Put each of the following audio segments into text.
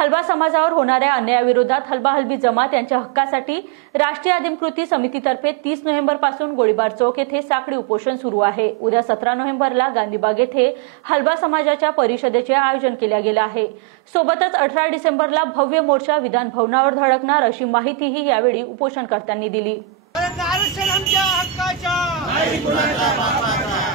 हलबा समाजावर होणाऱ्या अन्यायाविरोधात हलबा हलबी जमात यांच्या हक्कासाठी राष्ट्रीय आदिम कृती समितीतर्फे तीस नोव्हेंबरपासून गोळीबार चौक येथे साखळी उपोषण सुरू आहे. उद्या सतरा नोव्हेंबरला गांधीबाग येथे हलबा समाजाच्या परिषदेचे आयोजन केले गेले आहे. सोबतच अठरा डिसेंबरला भव्य मोर्चा विधान भवनावर धडकणार अशी माहितीही यावेळी उपोषणकर्त्यांनी दिली. आरक्षण आमच्या हक्काच्या?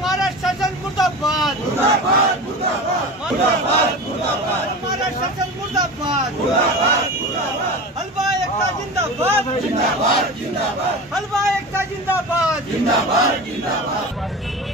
महाराष्ट्र शासन मुर्दाबाद महाराष्ट्र शासन मुर्दाबाद हलवा एकता जिंदाबाद हलवा एकता जिंदाबाद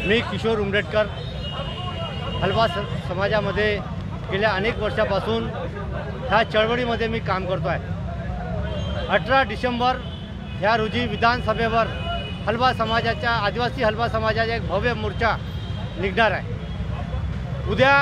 मी किशोर उमरेटकर हलवा स समाजामध्ये गेल्या अनेक वर्षापासून ह्या चळवळीमध्ये मी काम करतो आहे अठरा डिसेंबर ह्या रोजी विधानसभेवर हलवा समाजाच्या आदिवासी हलवा समाजाचा एक भव्य मोर्चा निघणार आहे. उद्या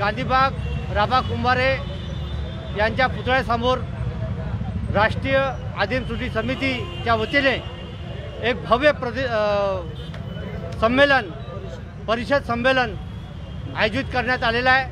गांधीबाग राबा कुंभारे यांच्या पुतळ्यासमोर राष्ट्रीय आदिम सुटी समितीच्या वतीने एक भव्य प्रदे संमेलन परिषद संमेलन आयोजित करण्यात आलेलं आहे.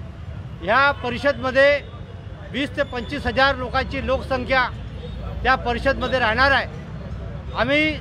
ह्या परिषदमध्ये वीस ते पंचवीस हजार लोकांची लोकसंख्या त्या परिषदमध्ये राहणार आहे. आम्ही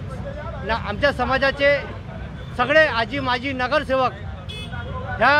ना आमच्या समाजाचे सगळे आजी माजी नगरसेवक ह्या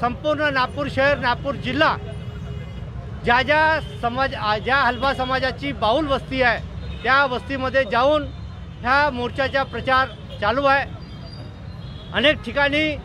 संपूर्ण नागपूर शहर नागपूर जिल्हा ज्या ज्या समाज ज्या हलवा समाजाची बाऊल वस्ती आहे त्या वस्तीमध्ये जाऊन ह्या मोर्चाचा प्रचार चालू आहे. अनेक ठिकाणी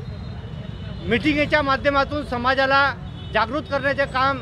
मिटिंगेच्या माध्यमातून समाजाला जागृत करण्याचे काम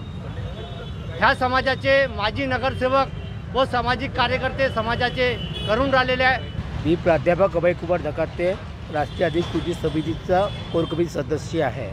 ह्या समाजाचे माजी नगरसेवक व सामाजिक कार्यकर्ते समाजाचे करून राहिलेले आहे. मी प्राध्यापक अभयकुमार धकाते राष्ट्रीय आदिम कृती समितीचा कोर कमिटी सदस्य आहे.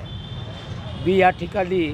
मी या ठिकाणी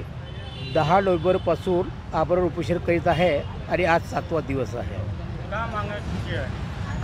दहा नोव्हेंबरपासून आमरण उपोषण करीत आहे आणि आज सातवा दिवस आहे.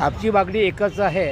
आमची मागणी एकच आहे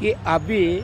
की आम्ही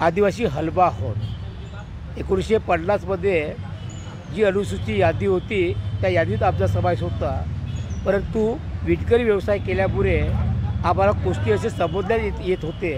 आदिवासी हलवा आहोत. एकोणीसशे पन्नासमध्ये जी अनुसूची यादी होती त्या यादीत आमचा समावेश होता. परंतु विटकरी व्यवसाय केल्यामुळे आम्हाला कुस्ती असे संबोधण्यात येत येत होते.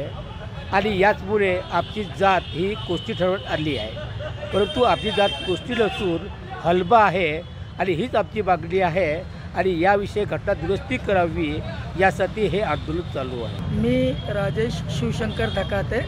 आणि याचमुळे आमची जात ही कुस्ती ठरवण्यात आली आहे. परंतु आपली जात कुस्ती नसून हलबा आहे आणि हीच आमची मागणी आहे. आणि याविषयी घटना दुरुस्ती करावी यासाठी हे आंदोलन चालू आहे. मी राजेश शिवशंकर धकाते.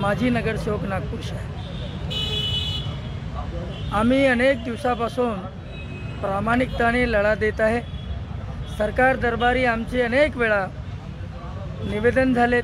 माजी नगरसेवक नागपूर शहर आम्ही अनेक दिवसापासून प्रामाणिकताने लढा देत आहे. सरकार दरबारी आमची अनेक वेळा निवेदन झालेत.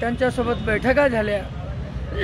त्यांच्यासोबत बैठका झाल्या.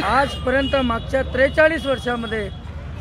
आजपर्यंत मागच्या त्रेचाळीस वर्षामध्ये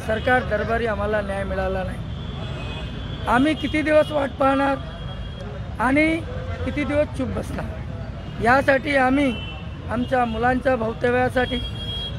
सरकार दरबारी आम्हाला न्याय मिळाला नाही. आम्ही किती दिवस वाट पाहणार? आणि किती दिवस चूप बसणार? यासाठी आम्ही आमच्या मुलांच्या भवितव्यासाठी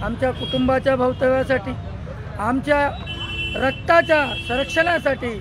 आमच्या कुटुंबाच्या भवितव्यासाठी आमच्या रक्ताच्या संरक्षणासाठी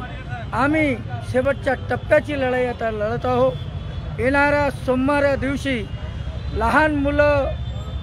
आम्ही शेवटच्या टप्प्याची लढाई आता लढत आहोत. येणाऱ्या सोमवार दिवशी लहान मुलं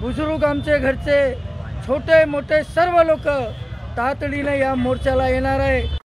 बुजुर्ग आमचे घरचे छोटे मोठे सर्व लोक तातडीने या मोर्चाला येणार आहे.